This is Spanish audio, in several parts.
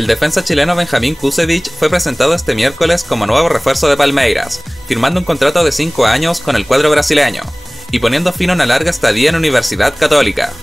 El defensa chileno Benjamín Kusevich fue presentado este miércoles como nuevo refuerzo de Palmeiras, firmando un contrato de 5 años con el cuadro brasileño y poniendo fin a una larga estadía en Universidad Católica.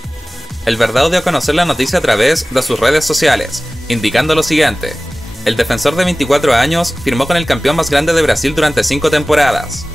El Verdad dio a conocer la noticia a través de sus redes sociales, indicando lo siguiente. El defensor de 24 años firmó con el campeón más grande de Brasil durante 5 temporadas.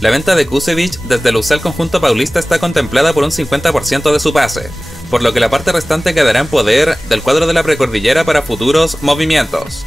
La venta de Kusevich desde el UCEL Conjunto Paulista está contemplada por un 50% de su pase, por lo que la parte restante quedará en poder del cuadro de la precordillera para futuros movimientos.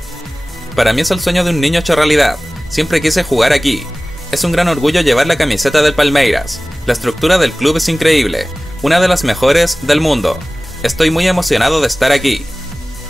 Para mí es el sueño de un niño hecho realidad, siempre quise jugar aquí. Es un gran orgullo llevar la camiseta del Palmeiras, la estructura del club es increíble, una de las mejores del mundo. Estoy muy emocionado de estar aquí,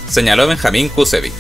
señaló Benjamín Kusevich.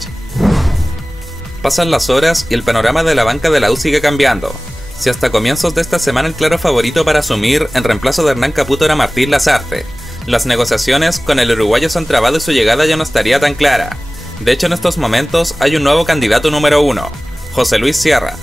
Pasan las horas y el panorama de la banca de la U sigue cambiando. Si hasta comienzos de esta semana el claro favorito para asumir en reemplazo de Hernán Caputo era Martín Lazarte, las negociaciones con el uruguayo se han trabado y su llegada ya no estaría tan clara. De hecho, en estos momentos hay un nuevo candidato número uno, José Luis Sierra.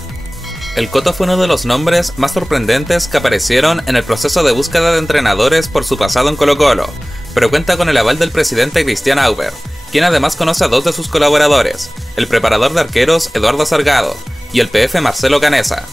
El Coto fue uno de los nombres más sorprendentes que aparecieron en el proceso de búsqueda de entrenadores por su pasado en Colo Colo, pero cuenta con el aval del presidente Cristian Auber, quien además conoce a dos de sus colaboradores, el preparador de arqueros Eduardo Sargado y el PF Marcelo Canesa.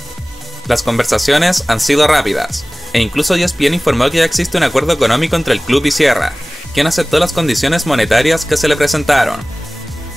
Las conversaciones han sido rápidas, e incluso ESPN informó que ya existe un acuerdo económico entre el club y Sierra, quien aceptó las condiciones monetarias que se le presentaron.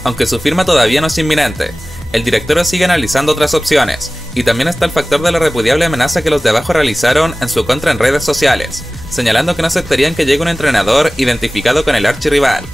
Aunque su firma todavía no es inminente, el director sigue analizando otras opciones, y también está el factor de la repudiable amenaza que los de abajo realizaron en su contra en redes sociales, señalando que no aceptarían que llegue un entrenador identificado con el archirrival,